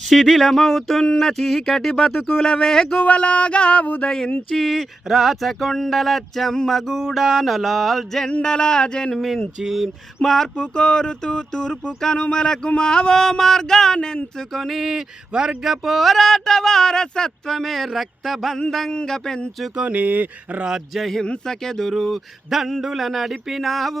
శిథిలమవుతున్న చీకటి బతుకుల వేగువలాగా ఉదయించి రాచకొండల చెమ్మగూడాన లాల్ జెండలా జన్మించి మార్పు కోరుతూ తూర్పు కనుమలకు మావో మార్గానెంచుకొని వర్గ పోరాట వారసత్వమే రక్తబంధంగా పెంచుకొని రాజ్యహింసకెదురు దండుల నడిపినావు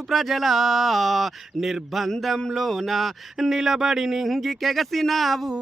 ప్రజలా. నిర్బంధంలోన నిలబడి నింగికెగసినావు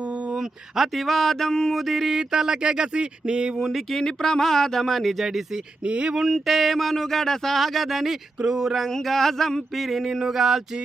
అతివాదం ఉదిరి తలకెగసి నీవునికిని ప్రమాదమని జడిసి నీవుంటే మనుగడ సాగదని క్రూరంగా సంపిరి నిన్నుగాల్చి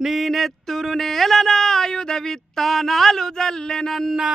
నీ నెత్తురు నేలనాయుధ విత్తానాలు జల్లెనన్నా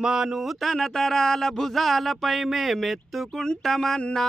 మా నూతన తరాల భుజాలపై మేమెత్తుకుంటామన్నా.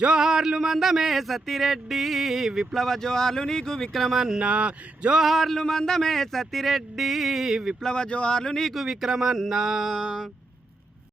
జోహార్లు మందమే సతిరెడ్డి విప్లవ జోహార్లు నీకు విక్రమన్న. జోహార్లు మందమే సతిరెడ్డి విప్లవ జోహార్లు నీకు విక్రమన్న.